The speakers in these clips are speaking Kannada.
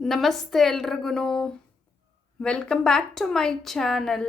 ನಮಸ್ತೆ ಎಲ್ರಿಗೂ welcome back to my channel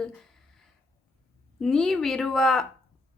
ನೀವಿರುವ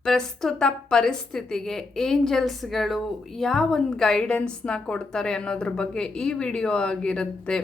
ಪ್ರಸ್ತುತ ಪರಿಸ್ಥಿತಿಗೆ ಏಂಜಲ್ಸ್ಗಳು ಯಾವ ಒಂದು ಗೈಡೆನ್ಸ್ನ ಕೊಡ್ತಾರೆ ಅನ್ನೋದ್ರ ಬಗ್ಗೆ ಈ ವಿಡಿಯೋ ಆಗಿರುತ್ತೆ.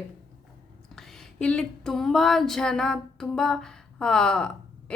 ಇಲ್ಲಿ ತುಂಬ ಜನ ತುಂಬ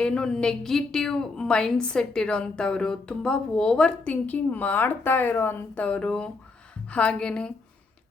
ಏನು ನೆಗೆಟಿವ್ ಮೈಂಡ್ಸೆಟ್ ಇರೋಂಥವ್ರು, ತುಂಬ ಓವರ್ ಥಿಂಕಿಂಗ್ ಮಾಡ್ತಾ ಇರೋ ಅಂಥವ್ರು ಹಾಗೆಯೇ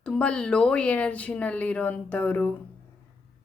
ತುಂಬ ಲೋ ಎನರ್ಜಿನಲ್ಲಿರೋವಂಥವ್ರು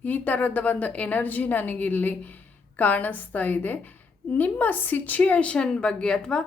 ಈ ಥರದ ಒಂದು ಎನರ್ಜಿ ನನಗಿಲ್ಲಿ ಕಾಣಿಸ್ತಾ ಇದೆ. ನಿಮ್ಮ ಸಿಚುಯೇಷನ್ ಬಗ್ಗೆ ಅಥವಾ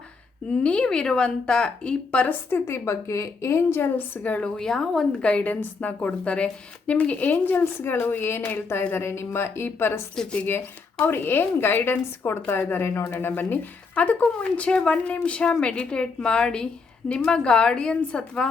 ನೀವಿರುವಂಥ ಈ ಪರಿಸ್ಥಿತಿ ಬಗ್ಗೆ ಏಂಜಲ್ಸ್ಗಳು ಯಾವ ಒಂದು ಗೈಡೆನ್ಸ್ನ ಕೊಡ್ತಾರೆ? ನಿಮಗೆ ಏಂಜಲ್ಸ್ಗಳು ಏನು ಹೇಳ್ತಾ ಇದ್ದಾರೆ ನಿಮ್ಮ ಈ ಪರಿಸ್ಥಿತಿಗೆ? ಅವ್ರು ಏನು ಗೈಡೆನ್ಸ್ ಕೊಡ್ತಾ ಇದ್ದಾರೆ ನೋಡೋಣ ಬನ್ನಿ. ಅದಕ್ಕೂ ಮುಂಚೆ ಒಂದು ನಿಮಿಷ ಮೆಡಿಟೇಟ್ ಮಾಡಿ. ನಿಮ್ಮ ಗಾರ್ಡಿಯನ್ಸ್ ಅಥವಾ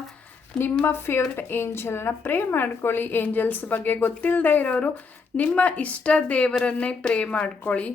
ನಿಮ್ಮ ಫೇವ್ರೆಟ್ ಏಂಜಲ್ನ ಪ್ರೇ ಮಾಡ್ಕೊಳ್ಳಿ. ಏಂಜಲ್ಸ್ ಬಗ್ಗೆ ಗೊತ್ತಿಲ್ಲದೆ ಇರೋರು, ನಿಮ್ಮ ಇಷ್ಟ ದೇವರನ್ನೇ ಪ್ರೇ ಮಾಡ್ಕೊಳ್ಳಿ.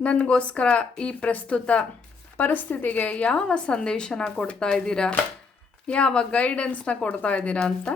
ನನಗೋಸ್ಕರ ಈ ಪ್ರಸ್ತುತ ಪರಿಸ್ಥಿತಿಗೆ ಯಾವ ಸಂದೇಶನ ಕೊಡ್ತಾ ಇದ್ದೀರಾ? ಯಾವ ಗೈಡೆನ್ಸ್ನ ಕೊಡ್ತಾ ಇದ್ದೀರಾ ಅಂತ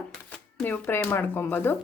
ನೀವು ಪ್ರೇ ಮಾಡ್ಕೊಬೋದು.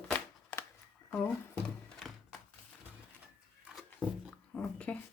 ಓಕೆ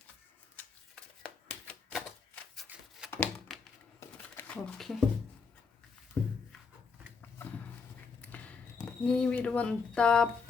ನೀವಿರುವಂಥ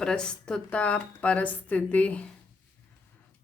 ಪ್ರಸ್ತುತ ಪರಿಸ್ಥಿತಿ.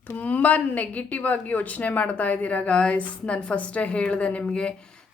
ತುಂಬ ನೆಗೆಟಿವ್ ಆಗಿ ಯೋಚನೆ ಮಾಡ್ತಾ ಇದ್ದೀರಾ ಗಾಯ್ಸ್ ನಾನು ಫಸ್ಟೇ ಹೇಳಿದೆ ನಿಮಗೆ,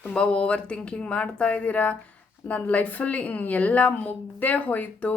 ತುಂಬ ಓವರ್ ಥಿಂಕಿಂಗ್ ಮಾಡ್ತಾ ಇದ್ದೀರಾ. ನನ್ನ ಲೈಫಲ್ಲಿ ಎಲ್ಲ ಮುಗ್ದೇ ಹೋಯಿತು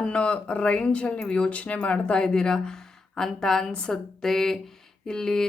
ಅನ್ನೋ ರೇಂಜಲ್ಲಿ ನೀವು ಯೋಚನೆ ಮಾಡ್ತಾ ಇದ್ದೀರಾ ಅಂತ ಅನಿಸುತ್ತೆ. ಇಲ್ಲಿ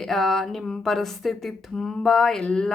ನಿಮ್ಮ ಪರಿಸ್ಥಿತಿ ತುಂಬ ಎಲ್ಲ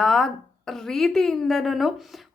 ರೀತಿಯಿಂದನೂ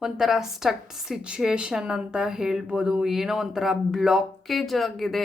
ಒಂಥರ ಸ್ಟಕ್ ಸಿಚುಯೇಷನ್ ಅಂತ ಹೇಳ್ಬೋದು. ಏನೋ ಒಂಥರ ಬ್ಲಾಕೇಜ್ ಆಗಿದೆ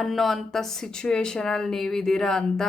ಅನ್ನೋ ಅಂಥ ಸಿಚುವೇಷನಲ್ಲಿ ನೀವಿದ್ದೀರಾ ಅಂತ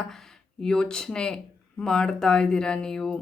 ಯೋಚನೆ ಮಾಡ್ತಾ ಇದ್ದೀರಾ ನೀವು.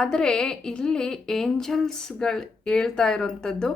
ಆದರೆ ಇಲ್ಲಿ ಏಂಜಲ್ಸ್ಗಳು ಹೇಳ್ತಾ ಇರೋವಂಥದ್ದು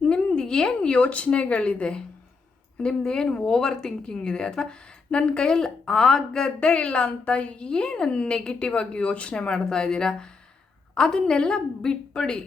ನಿಮ್ದು ಏನು ಯೋಚನೆಗಳಿದೆ? ನಿಮ್ದು ಏನು ಓವರ್ ಥಿಂಕಿಂಗ್ ಇದೆ? ಅಥವಾ ನನ್ನ ಕೈಯಲ್ಲಿ ಆಗದೇ ಇಲ್ಲ ಅಂತ ಏನು ನೆಗೆಟಿವ್ ಆಗಿ ಯೋಚನೆ ಮಾಡ್ತಾ ಇದ್ದೀರಾ? ಅದನ್ನೆಲ್ಲ ಬಿಟ್ಬಿಡಿ.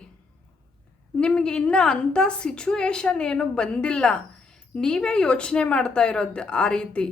ನಿಮಗೆ ಇನ್ನೂ ಅಂಥ ಸಿಚುವೇಶನ್ ಏನು ಬಂದಿಲ್ಲ. ನೀವೇ ಯೋಚನೆ ಮಾಡ್ತಾ ಇರೋದು ಆ ರೀತಿ.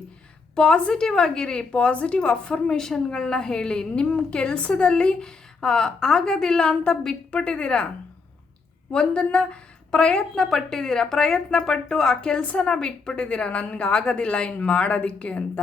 ಪಾಸಿಟಿವ್ ಆಗಿರಿ ಪಾಸಿಟಿವ್ ಅಫರ್ಮೇಷನ್ಗಳನ್ನ ಹೇಳಿ. ನಿಮ್ಮ ಕೆಲಸದಲ್ಲಿ ಆಗೋದಿಲ್ಲ ಅಂತ ಬಿಟ್ಬಿಟ್ಟಿದ್ದೀರಾ ಒಂದನ್ನು ಪ್ರಯತ್ನ ಪಟ್ಟಿದ್ದೀರ ಪ್ರಯತ್ನ ಪಟ್ಟು ಆ ಕೆಲಸನ ಬಿಟ್ಬಿಟ್ಟಿದ್ದೀರ ನನಗೆ ಆಗೋದಿಲ್ಲ ಇನ್ನು ಮಾಡೋದಕ್ಕೆ ಅಂತ.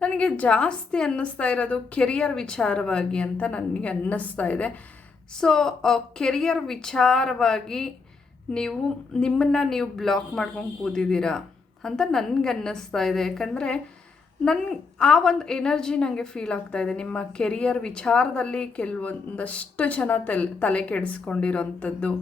ನನಗೆ ಜಾಸ್ತಿ ಅನ್ನಿಸ್ತಾ ಇರೋದು ಕೆರಿಯರ್ ವಿಚಾರವಾಗಿ ಅಂತ ನನಗೆ ಅನ್ನಿಸ್ತಾ ಇದೆ. ಸೊ ಕೆರಿಯರ್ ವಿಚಾರವಾಗಿ ನೀವು, ನಿಮ್ಮನ್ನು ನೀವು ಬ್ಲಾಕ್ ಮಾಡ್ಕೊಂಡು ಕೂತಿದ್ದೀರಾ ಅಂತ ನನಗೆ ಅನ್ನಿಸ್ತಾ ಇದೆ. ಯಾಕಂದರೆ ನನ್ನ ಆ ಒಂದು ಎನರ್ಜಿ ನನಗೆ ಫೀಲ್ ಆಗ್ತಾ ಇದೆ. ನಿಮ್ಮ ಕೆರಿಯರ್ ವಿಚಾರದಲ್ಲಿ ಕೆಲವೊಂದಷ್ಟು ಜನ ತಲೆ ತಲೆ ಕೆಡಿಸ್ಕೊಂಡಿರೋಂಥದ್ದು.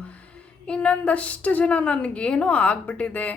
ಇನ್ನೊಂದಷ್ಟು ಜನ ನನಗೇನೋ ಆಗ್ಬಿಟ್ಟಿದೆ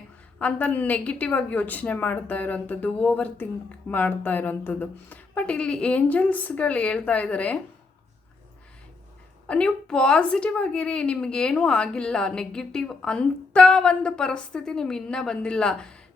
ಅಂತ ನೆಗೆಟಿವ್ ಆಗಿ ಯೋಚನೆ ಮಾಡ್ತಾ ಇರೋವಂಥದ್ದು ಓವರ್ ಥಿಂಕ್ ಮಾಡ್ತಾ ಇರೋವಂಥದ್ದು ಬಟ್ ಇಲ್ಲಿ ಏಂಜಲ್ಸ್ಗಳು ಹೇಳ್ತಾ ಇದ್ದಾರೆ ನೀವು ಪಾಸಿಟಿವ್ ಆಗಿರಿ, ನಿಮಗೇನೂ ಆಗಿಲ್ಲ. ನೆಗೆಟಿವ್ ಅಂಥ ಒಂದು ಪರಿಸ್ಥಿತಿ ನಿಮ್ಗೆ ಬಂದಿಲ್ಲ.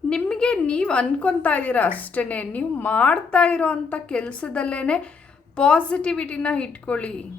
ನಿಮಗೆ ನೀವು ಅನ್ಕೊತಾ ಇದ್ದೀರ ಅಷ್ಟೇ ನೀವು ಮಾಡ್ತಾ ಇರೋ ಅಂಥ ಕೆಲಸದಲ್ಲೇ ಪಾಸಿಟಿವಿಟಿನ ಇಟ್ಕೊಳ್ಳಿ.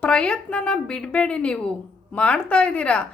ಪ್ರಯತ್ನನ ಬಿಡಬೇಡಿ ನೀವು. ಮಾಡ್ತಾ ಇದ್ದೀರಾ?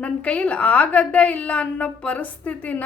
ನನ್ನ ಕೈಯಲ್ಲಿ ಆಗದ್ದೇ ಇಲ್ಲ ಅನ್ನೋ ಪರಿಸ್ಥಿತಿನ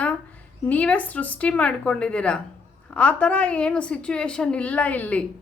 ನೀವೇ ಸೃಷ್ಟಿ ಮಾಡ್ಕೊಂಡಿದ್ದೀರಾ? ಆ ಥರ ಏನು ಸಿಚುವೇಶನ್ ಇಲ್ಲ ಇಲ್ಲಿ.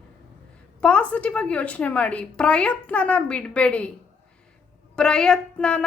ಪಾಸಿಟಿವ್ ಆಗಿ ಯೋಚನೆ ಮಾಡಿ, ಪ್ರಯತ್ನನ ಬಿಡಬೇಡಿ. ಪ್ರಯತ್ನನ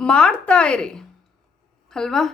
ಮಾಡ್ತಾ ಇರಿ. ಅಲ್ವಾ?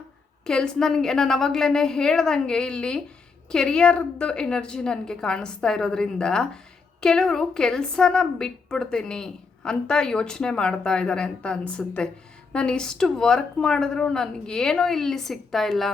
ಕೆಲಸ ನನಗೆ, ನಾನು ಅವಾಗಲೇ ಹೇಳ್ದಂಗೆ ಇಲ್ಲಿ ಕೆರಿಯರ್ದು ಎನರ್ಜಿ ನನಗೆ ಕಾಣಿಸ್ತಾ ಇರೋದ್ರಿಂದ ಕೆಲವರು ಕೆಲಸನ ಬಿಟ್ಬಿಡ್ತೀನಿ ಅಂತ ಯೋಚನೆ ಮಾಡ್ತಾ ಇದ್ದಾರೆ ಅಂತ ಅನಿಸುತ್ತೆ. ನಾನು ಇಷ್ಟು ವರ್ಕ್ ಮಾಡಿದ್ರೂ ನನಗೇನೋ ಇಲ್ಲಿ ಸಿಗ್ತಾ ಇಲ್ಲ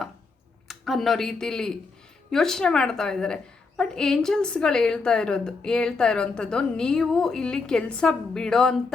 ಅನ್ನೋ ರೀತಿಲಿ ಯೋಚನೆ ಮಾಡ್ತಾ ಇದ್ದಾರೆ ಬಟ್ ಏಂಜಲ್ಸ್ಗಳು ಹೇಳ್ತಾ ಇರೋದು, ಹೇಳ್ತಾ ಇರೋವಂಥದ್ದು, ನೀವು ಇಲ್ಲಿ ಕೆಲಸ ಬಿಡೋ ಅಂಥ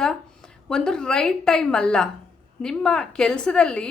ಒಂದು ರೈಟ್ ಟೈಮ್ ಅಲ್ಲ. ನಿಮ್ಮ ಕೆಲಸದಲ್ಲಿ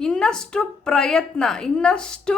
ಇನ್ನಷ್ಟು ಪ್ರಯತ್ನ, ಇನ್ನಷ್ಟು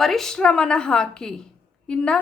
ಪರಿಶ್ರಮನ ಹಾಕಿ, ಇನ್ನು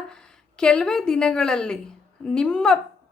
ಕೆಲವೇ ದಿನಗಳಲ್ಲಿ ನಿಮ್ಮ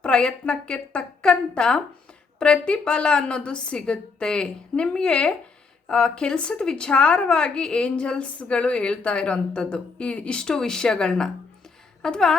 ಪ್ರಯತ್ನಕ್ಕೆ ತಕ್ಕಂಥ ಪ್ರತಿಫಲ ಅನ್ನೋದು ಸಿಗುತ್ತೆ. ನಿಮಗೆ ಕೆಲಸದ ವಿಚಾರವಾಗಿ ಏಂಜಲ್ಸ್ಗಳು ಹೇಳ್ತಾ ಇರೋವಂಥದ್ದು, ಈ ಇಷ್ಟು ವಿಷಯಗಳನ್ನ ಅಥವಾ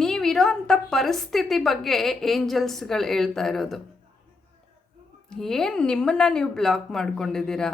ನೀವಿರೋ ಅಂಥ ಪರಿಸ್ಥಿತಿ ಬಗ್ಗೆ ಏಂಜಲ್ಸ್ಗಳು ಹೇಳ್ತಾ ಇರೋದು. ಏನು ನಿಮ್ಮನ್ನು ನೀವು ಬ್ಲಾಕ್ ಮಾಡ್ಕೊಂಡಿದ್ದೀರಾ?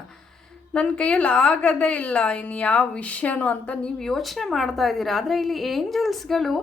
ನನ್ನ ಕೈಯಲ್ಲಿ ಆಗೋದೇ ಇಲ್ಲ ಇನ್ನು ಯಾವ ವಿಷಯನೂ ಅಂತ ನೀವು ಯೋಚನೆ ಮಾಡ್ತಾ ಇದ್ದೀರಾ? ಆದರೆ ಇಲ್ಲಿ ಏಂಜಲ್ಸ್ಗಳು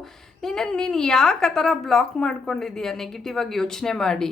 ನಿನ್ನನ್ನು ನೀನು ಯಾಕೆ ಆ ಥರ ಬ್ಲಾಕ್ ಮಾಡ್ಕೊಂಡಿದ್ದೀಯಾ? ನೆಗೆಟಿವ್ ಆಗಿ ಯೋಚನೆ ಮಾಡಿ.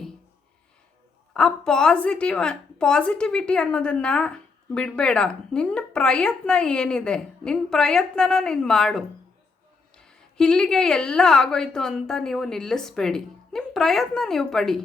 ಆ ಪಾಸಿಟಿವ್, ಪಾಸಿಟಿವಿಟಿ ಅನ್ನೋದನ್ನು ಬಿಡಬೇಡ. ನಿನ್ನ ಪ್ರಯತ್ನ ಏನಿದೆ? ನಿನ್ನ ಪ್ರಯತ್ನನ ನೀನು ಮಾಡು. ಇಲ್ಲಿಗೆ ಎಲ್ಲ ಆಗೋಯ್ತು ಅಂತ ನೀವು ನಿಲ್ಲಿಸ್ಬೇಡಿ. ನಿಮ್ಮ ಪ್ರಯತ್ನ ನೀವು ಪಡಿ.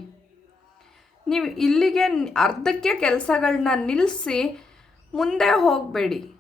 ನೀವು ಇಲ್ಲಿಗೆ ಅರ್ಧಕ್ಕೆ ಕೆಲಸಗಳನ್ನ ನಿಲ್ಲಿಸಿ ಮುಂದೆ ಹೋಗಬೇಡಿ.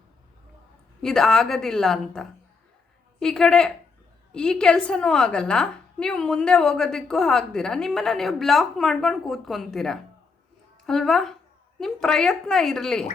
ಇದು ಆಗೋದಿಲ್ಲ ಅಂತ. ಈ ಕಡೆ ಈ ಕೆಲಸನೂ ಆಗಲ್ಲ. ನೀವು ಮುಂದೆ ಹೋಗೋದಕ್ಕೂ ಆಗ್ದಿರ. ನಿಮ್ಮನ್ನು ನೀವು ಬ್ಲಾಕ್ ಮಾಡ್ಕೊಂಡು ಕೂತ್ಕೊತೀರ. ಅಲ್ವಾ? ನಿಮ್ಮ ಪ್ರಯತ್ನ ಇರಲಿ.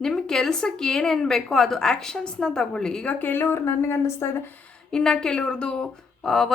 ನಿಮ್ಮ ಕೆಲಸಕ್ಕೆ ಏನೇನು ಬೇಕೋ ಅದು ಆ್ಯಕ್ಷನ್ಸ್ನ ತಗೊಳ್ಳಿ. ಈಗ ಕೆಲವ್ರು ನನಗನ್ನಿಸ್ತಾ ಇದೆ ಇನ್ನು ಕೆಲವ್ರದ್ದು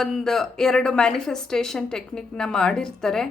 ಒಂದು ಎರಡು ಮ್ಯಾನಿಫೆಸ್ಟೇಷನ್ ಟೆಕ್ನಿಕ್ನ ಮಾಡಿರ್ತಾರೆ.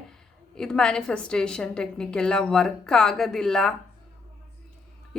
ಇದು ಮ್ಯಾನಿಫೆಸ್ಟೇಷನ್ ಟೆಕ್ನಿಕ್ ಎಲ್ಲ ವರ್ಕ್ ಆಗೋದಿಲ್ಲ.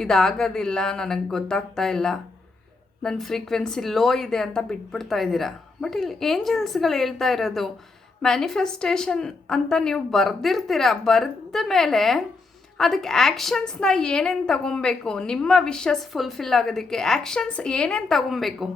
ಇದಾಗೋದಿಲ್ಲ, ನನಗೆ ಗೊತ್ತಾಗ್ತಾ ಇಲ್ಲ. ನನ್ನ ಫ್ರೀಕ್ವೆನ್ಸಿ ಲೋ ಇದೆ ಅಂತ ಬಿಟ್ಬಿಡ್ತಾ ಇದ್ದೀರಾ? ಬಟ್ ಇಲ್ಲಿ ಏಂಜಲ್ಸ್ಗಳು ಹೇಳ್ತಾ ಇರೋದು ಮ್ಯಾನಿಫೆಸ್ಟೇಷನ್ ಅಂತ ನೀವು ಬರೆದಿರ್ತೀರ? ಬರೆದ ಮೇಲೆ ಅದಕ್ಕೆ ಆ್ಯಕ್ಷನ್ಸ್ನ ಏನೇನು ತಗೊಬೇಕು? ನಿಮ್ಮ ವಿಶಸ್ ಫುಲ್ಫಿಲ್ ಆಗೋದಕ್ಕೆ ಆ್ಯಕ್ಷನ್ಸ್ ಏನೇನು ತಗೊಬೇಕು?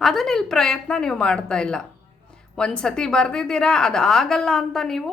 ಅದನ್ನ ಇಲ್ಲಿ ಪ್ರಯತ್ನ ನೀವು ಮಾಡ್ತಾ ಇಲ್ಲ. ಒಂದು ಸತಿ ಬರೆದಿದ್ದೀರಾ, ಅದು ಆಗಲ್ಲ ಅಂತ ನೀವು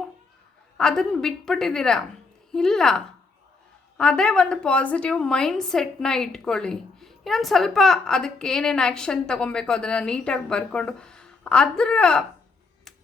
ಅದನ್ನು ಬಿಟ್ಬಿಟ್ಟಿದ್ದೀರಾ? ಇಲ್ಲ. ಅದೇ ಒಂದು ಪಾಸಿಟಿವ್ ಮೈಂಡ್ ಸೆಟ್ನ ಇಟ್ಕೊಳ್ಳಿ. ಇನ್ನೊಂದು ಸ್ವಲ್ಪ ಅದಕ್ಕೆ ಏನೇನು ಆ್ಯಕ್ಷನ್ ತೊಗೊಬೇಕು, ಅದನ್ನು ನೀಟಾಗಿ ಬರ್ಕೊಂಡು, ಅದರ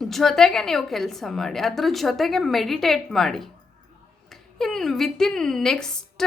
ಜೊತೆಗೆ ನೀವು ಕೆಲಸ ಮಾಡಿ, ಅದ್ರ ಜೊತೆಗೆ ಮೆಡಿಟೇಟ್ ಮಾಡಿ. ಇನ್ ವಿತಿನ್ ನೆಕ್ಸ್ಟ್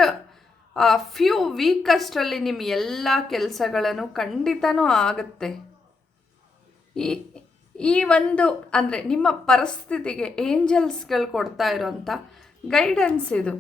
ಫ್ಯೂ ವೀಕಸ್ಟಲ್ಲಿ ನಿಮ್ಮ ಎಲ್ಲ ಕೆಲಸಗಳನ್ನು ಖಂಡಿತನೂ ಆಗುತ್ತೆ. ಈ ಈ ಒಂದು ಅಂದರೆ ನಿಮ್ಮ ಪರಿಸ್ಥಿತಿಗೆ ಏಂಜಲ್ಸ್ಗಳು ಕೊಡ್ತಾ ಇರೋಂಥ ಗೈಡೆನ್ಸ್ ಇದು.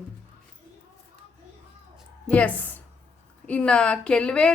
ಎಸ್ ಇನ್ನು ಕೆಲವೇ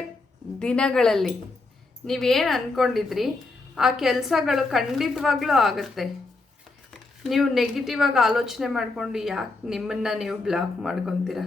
ದಿನಗಳಲ್ಲಿ ನೀವೇನು ಅಂದ್ಕೊಂಡಿದ್ರಿ ಆ ಕೆಲಸಗಳು ಖಂಡಿತವಾಗ್ಲೂ ಆಗುತ್ತೆ. ನೀವು ನೆಗೆಟಿವ್ ಆಗಿ ಆಲೋಚನೆ ಮಾಡಿಕೊಂಡು ಯಾಕೆ ನಿಮ್ಮನ್ನು ನೀವು ಬ್ಲಾಕ್ ಮಾಡ್ಕೊತೀರ?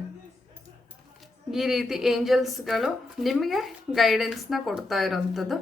ಈ ರೀತಿ ಏಂಜಲ್ಸ್ಗಳು ನಿಮಗೆ ಗೈಡೆನ್ಸ್ನ ಕೊಡ್ತಾ ಇರೋವಂಥದ್ದು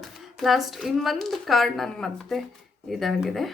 ಲಾಸ್ಟ್ ಇನ್ನೊಂದು ಕಾರ್ಡ್ ನನಗೆ ಮತ್ತೆ ಇದಾಗಿದೆ.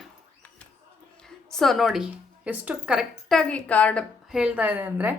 ಸೊ ನೋಡಿ, ಎಷ್ಟು ಕರೆಕ್ಟಾಗಿ ಕಾರ್ಡ್ ಹೇಳ್ತಾ ಇದೆ ಅಂದರೆ,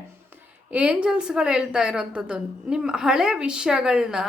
ಏಂಜಲ್ಸ್ಗಳು ಹೇಳ್ತಾ ಇರೋವಂಥದ್ದು ನಿಮ್ಮ ಹಳೆ ವಿಷಯಗಳನ್ನ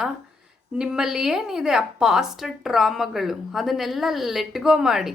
ನಿಮ್ಮಲ್ಲಿ ಏನಿದೆ ಆ ಪಾಸ್ಟ್ ಡ್ರಾಮಾಗಳು ಅದನ್ನೆಲ್ಲ ಲೆಟ್ಗೋ ಮಾಡಿ.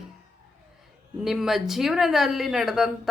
ನಿಮ್ಮ ಜೀವನದಲ್ಲಿ ನಡೆದಂಥ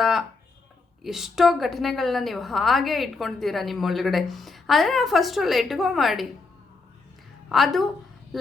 ಎಷ್ಟೋ ಘಟನೆಗಳನ್ನ ನೀವು ಹಾಗೆ ಇಟ್ಕೊಂಡಿದ್ದೀರಾ ನಿಮ್ಮ ಒಳಗಡೆ. ಅದನ್ನು ಫಸ್ಟು ಲೆಟ್ಗೋ ಮಾಡಿ. ಅದು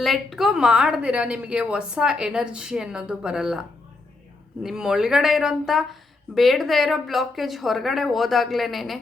ಲೆಟ್ಗೋ ಮಾಡ್ದಿರ ನಿಮಗೆ ಹೊಸ ಎನರ್ಜಿ ಅನ್ನೋದು ಬರಲ್ಲ. ನಿಮ್ಮ ಒಳಗಡೆ ಇರೋಂಥ ಬೇಡದೇ ಇರೋ ಬ್ಲಾಕೇಜ್ ಹೊರಗಡೆ ಹೋದಾಗ್ಲೇನೆ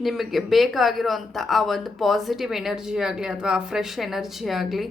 ನಿಮಗೆ ಬೇಕಾಗಿರೋಂಥ ಆ ಒಂದು ಪಾಸಿಟಿವ್ ಎನರ್ಜಿ ಆಗಲಿ ಅಥವಾ ಫ್ರೆಶ್ ಎನರ್ಜಿ ಆಗಲಿ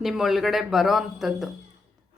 ನಿಮ್ಮ ಒಳಗಡೆ ಬರೋ ಅಂಥದ್ದು.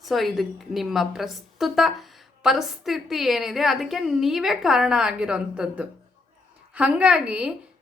ಸೊ ಇದಕ್ಕೆ ನಿಮ್ಮ ಪ್ರಸ್ತುತ ಪರಿಸ್ಥಿತಿ ಏನಿದೆ, ಅದಕ್ಕೆ ನೀವೇ ಕಾರಣ ಆಗಿರೋಂಥದ್ದು. ಹಾಗಾಗಿ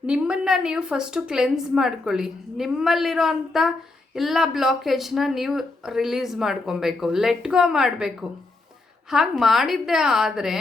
ನಿಮ್ಮನ್ನು ನೀವು ಫಸ್ಟು ಕ್ಲೆನ್ಸ್ ಮಾಡ್ಕೊಳ್ಳಿ. ನಿಮ್ಮಲ್ಲಿರೋ ಅಂಥ ಎಲ್ಲ ಬ್ಲಾಕೇಜ್ನ ನೀವು ರಿಲೀಸ್ ಮಾಡ್ಕೊಬೇಕು ಲೆಟ್ ಗೋ ಮಾಡಬೇಕು. ಹಾಗೆ ಮಾಡಿದ್ದೆ ಆದರೆ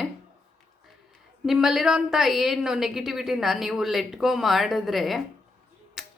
ನಿಮ್ಮಲ್ಲಿರೋಂಥ ಏನು ನೆಗೆಟಿವಿಟಿನ ನೀವು ಲೆಟ್ ಗೋ ಮಾಡಿದ್ರೆ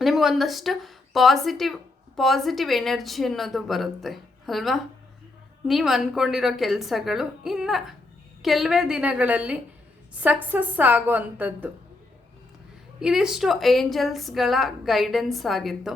ನಿಮಗೊಂದಷ್ಟು ಪಾಸಿಟಿವ್ ಪಾಸಿಟಿವ್ ಎನರ್ಜಿ ಅನ್ನೋದು ಬರುತ್ತೆ, ಅಲ್ವಾ? ನೀವು ಅಂದ್ಕೊಂಡಿರೋ ಕೆಲಸಗಳು ಇನ್ನು ಕೆಲವೇ ದಿನಗಳಲ್ಲಿ ಸಕ್ಸಸ್ ಆಗುವಂಥದ್ದು. ಇದಿಷ್ಟು ಏಂಜಲ್ಸ್ಗಳ ಗೈಡೆನ್ಸ್ ಆಗಿತ್ತು.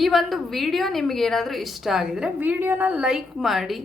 ಈ ಒಂದು ವಿಡಿಯೋ ನಿಮಗೇನಾದರೂ ಇಷ್ಟ ಆಗಿದರೆ ವಿಡಿಯೋನ ಲೈಕ್ ಮಾಡಿ.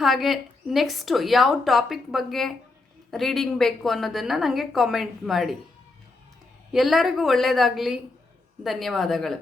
ಹಾಗೆ ನೆಕ್ಸ್ಟು ಯಾವ ಟಾಪಿಕ್ ಬಗ್ಗೆ ರೀಡಿಂಗ್ ಬೇಕು ಅನ್ನೋದನ್ನು ನನಗೆ ಕಾಮೆಂಟ್ ಮಾಡಿ. ಎಲ್ಲರಿಗೂ ಒಳ್ಳೆಯದಾಗಲಿ ಧನ್ಯವಾದಗಳು.